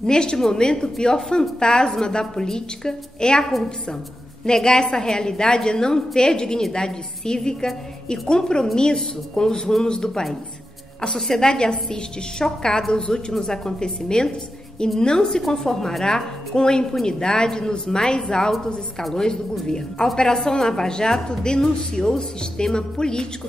Neste momento, o pior fantasma da política é a corrupção. Negar essa realidade é não ter dignidade cívica e compromisso com os rumos do país. A sociedade assiste chocada aos últimos acontecimentos e não se conformará com a impunidade nos mais altos escalões do governo. A Operação Lava Jato denunciou o sistema político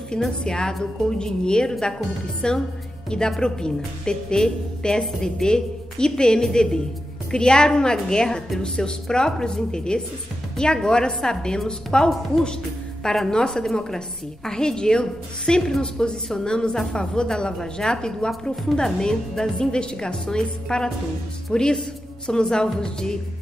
financiado com o dinheiro da corrupção e da propina. PT, PSDB e PMDB criaram uma guerra pelos seus próprios interesses e agora sabemos qual o custo para a nossa democracia. A Rede Eu sempre nos posicionamos a favor da Lava Jato e do aprofundamento das investigações para todos. Por isso, somos alvos de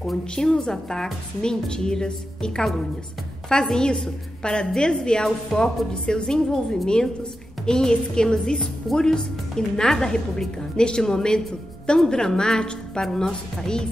contínuos ataques, mentiras e calúnias. Fazem isso para desviar o foco de seus envolvimentos em esquemas espúrios e nada republicanos. Neste momento tão dramático para o nosso país,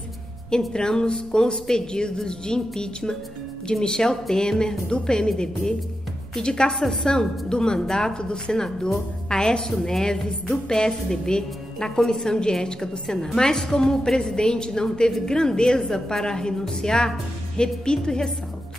entramos com os pedidos de impeachment de Michel Temer, do PMDB, e de cassação do mandato do senador Aécio Neves, do PSDB, na Comissão de Ética do Senado. Mas, como o presidente não teve grandeza para renunciar, repito e ressalto: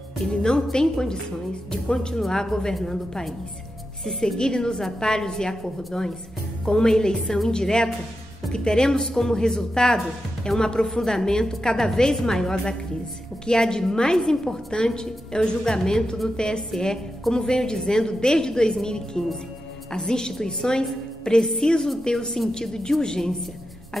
ele não tem condições de continuar governando o país. Se seguirem nos atalhos e acordões com uma eleição indireta, o que teremos como resultado é um aprofundamento cada vez maior da crise. O que há de mais importante é o julgamento no TSE, como venho dizendo desde 2015. As instituições precisam ter o sentido de urgência. A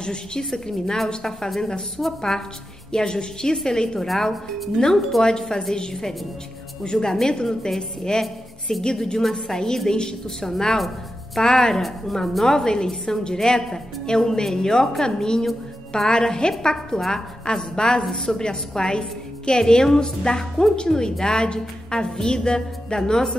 justiça criminal está fazendo a sua parte e a justiça eleitoral não pode fazer diferente. O julgamento no TSE, seguido de uma saída institucional para uma nova eleição direta, é o melhor caminho para repactuar as bases sobre as quais queremos dar continuidade à vida da nossa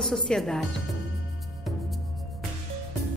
sociedade.